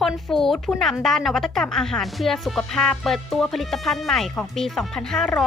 พลฟู้ดผู้นำด้านนวัตกรรมอาหารเพื่อสุขภาพเปิดตัวผลิตภัณฑ์ใหม่ของปี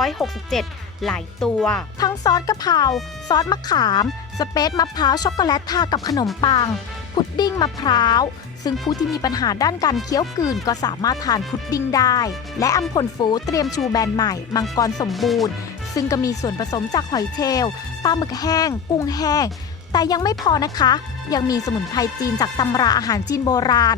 2567 หลายตัว ทั้งซอสกะเพราซอสมะขาม สเปซมะพร้าวช็อกโกแลตทากับขนมปัง พุดดิ้งมะพร้าว ซึ่งผู้ที่มีปัญหาด้านการเคี้ยวกลืนก็สามารถทานพุดดิ้งได้ และอัมพลฟู้ดเตรียมชูแบรนด์ใหม่มังกรสมบูรณ์ ซึ่งก็มีส่วนผสมจากหอยเชลล์ปลาหมึกแห้ง กุ้งแห้งแต่ยังไม่พอนะคะ ยังมีสมุนไพรจีนจากตำราอาหารจีนโบราณ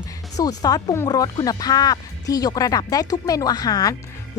สูตรซอสปรุงรสคุณภาพ ที่ยกระดับได้ทุกเมนูอาหาร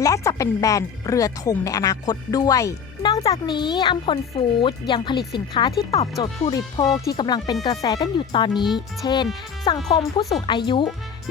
และจะเป็นแบรนด์เรือธงในอนาคตด้วย นอกจากนี้อัมพลฟู้ดยังผลิตสินค้าที่ตอบโจทย์ผู้บริโภคที่กำลังเป็นกระแสกันอยู่ตอนนี้ เช่น สังคมผู้สูงอายุ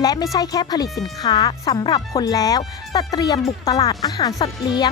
และไม่ใช่แค่ผลิตสินค้าสำหรับคนแล้ว แต่เตรียมบุกตลาดอาหารสัตว์เลี้ยง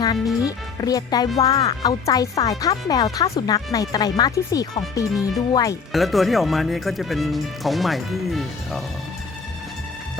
งานนี้เรียกได้ว่าเอาใจสายทาสแมวทาสสุนัขในไตรมาสที่ 4 ของปีนี้ด้วย แล้วตัวที่ออกมาเนี่ยก็จะเป็นของใหม่ที่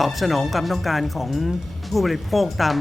ตอบสนองความต้องการของผู้บริโภคตาม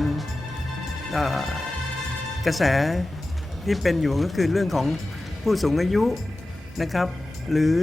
กระแสที่เป็นอยู่ก็คือเรื่องของผู้สูงอายุนะครับ หรือ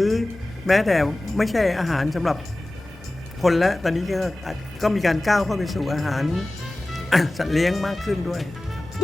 แม้แต่ไม่ใช่อาหารสำหรับคนและตอนนี้ก็ก็มีการก้าวเข้าไปสู่อาหารสัตว์เลี้ยงมากขึ้นด้วย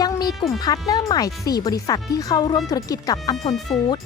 ยังมีกลุ่มพาร์ทเนอร์ใหม่ 4 บริษัทที่เข้าร่วมธุรกิจกับอัมพลฟู้ด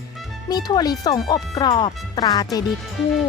มีถั่วลิสงอบกรอบ ตราเจดีคู่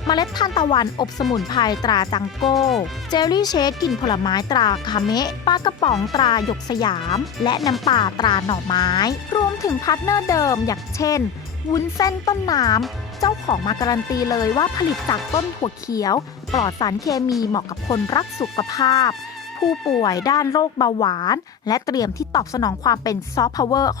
เมล็ดทานตะวันอบสมุนไพรตราจังโก้ เจลลี่เชคกลิ่นผลไม้ตราคาเมะปลากระป๋องตราหยกสยาม และน้ำป่าตราหน่อไม้ รวมถึงพาร์ทเนอร์เดิมอย่างเช่น วุ้นเส้นต้นน้ำ เจ้าของมาการันตีเลยว่าผลิตจากต้นถั่วเขียว ปลอดสารเคมีเหมาะกับคนรักสุขภาพ ผู้ป่วยด้านโรคเบาหวาน และเตรียมที่ตอบสนองความเป็นซอฟต์พาวเวอร์ข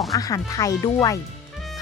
องอาหารไทยด้วย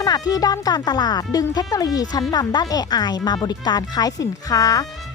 ณะที่ด้านการตลาดดึงเทคโนโลยีชั้นนำด้าน AI มาบริการขายสินค้า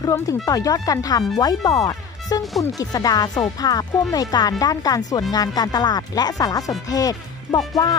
รวมถึงต่อยอดการทำไว้บอร์ด ซึ่งคุณกิษดาโสภาผู้อำนวยการด้านการส่วนงานการตลาดและสารสนเทศ บอกว่า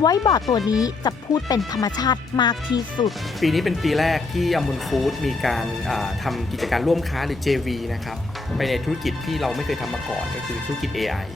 ไว้บอร์ดตัวนี้จะพูดเป็นธรรมชาติมากที่สุด ปีนี้เป็นปีแรกที่อมูลฟู้ดมีการอ่าทำกิจการร่วมค้าหรือ JV นะครับไปในธุรกิจที่เราไม่เคยทำมาก่อนก็คือธุรกิจ AI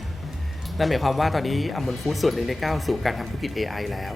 นั่นหมายความว่าตอนนี้อมูลฟู้ดส่วนหนึ่งได้ก้าวสู่การทำธุรกิจ AI แล้ว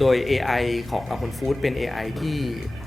โดย AI ของอมูลฟู้ดเป็น AI ที่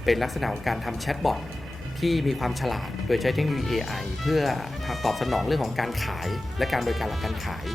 เป็นลักษณะของการทำแชทบอทที่มีความฉลาด โดยใช้เทคโนโลยี AI เพื่อตอบสนองเรื่องของการขาย และการบริการหลังการขาย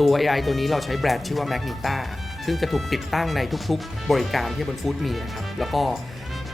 ตัว AI ตัวนี้เราใช้แบรนด์ชื่อว่า Magnita ซึ่งจะถูกติดตั้งในทุกๆ บริการที่บนฟู้ดมีนะครับ แล้วก็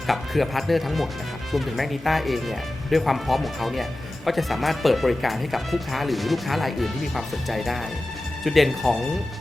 กับเครือพาร์ทเนอร์ทั้งหมดนะครับ รวมถึง Magnita เองเนี่ย ด้วยความพร้อมของเขาเนี่ย ก็จะสามารถเปิดบริการให้กับผู้ค้าหรือลูกค้ารายอื่นที่มีความสนใจได้ จุดเด่นของ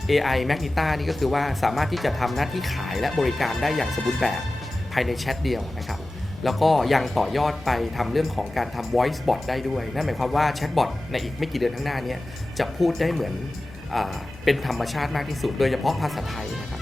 AI Magnita นี่ก็คือว่าสามารถที่จะทำหน้าที่ขายและบริการได้อย่างสมบูรณ์แบบภายในแชทเดียวนะครับ แล้วก็ยังต่อยอดไปทำเรื่องของการทำ voice bot ได้ด้วย นั่นหมายความว่าแชทบอทในอีกไม่กี่เดือนข้างหน้านี้จะพูดได้เหมือนอเป็นธรรมชาติมากที่สุด โดยเฉพาะภาษาไทยนะครับ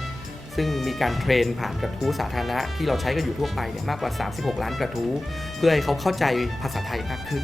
ซึ่งมีการเทรนผ่านกระทู้สาธารณะที่เราใช้กันอยู่ทั่วไปเนี่ยมากกว่า 36 ล้านกระทู้ เพื่อให้เขาเข้าใจภาษาไทยมากขึ้น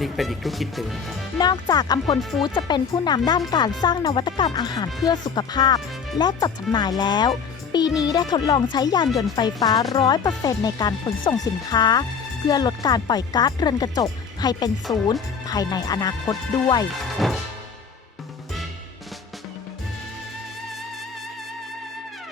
นี่เป็นอีกธุรกิจหนึ่งนะครับนอกจากอัมพลฟู้ดจะเป็นผู้นำด้านการสร้างนวัตกรรมอาหารเพื่อสุขภาพ และจัดจำหน่ายแล้ว ปีนี้ได้ทดลองใช้ยานยนต์ไฟฟ้า 100%ในการขนส่งสินค้า เพื่อลดการปล่อยก๊าซเรือนกระจกให้เป็นศูนย์ภายในอนาคตด้วย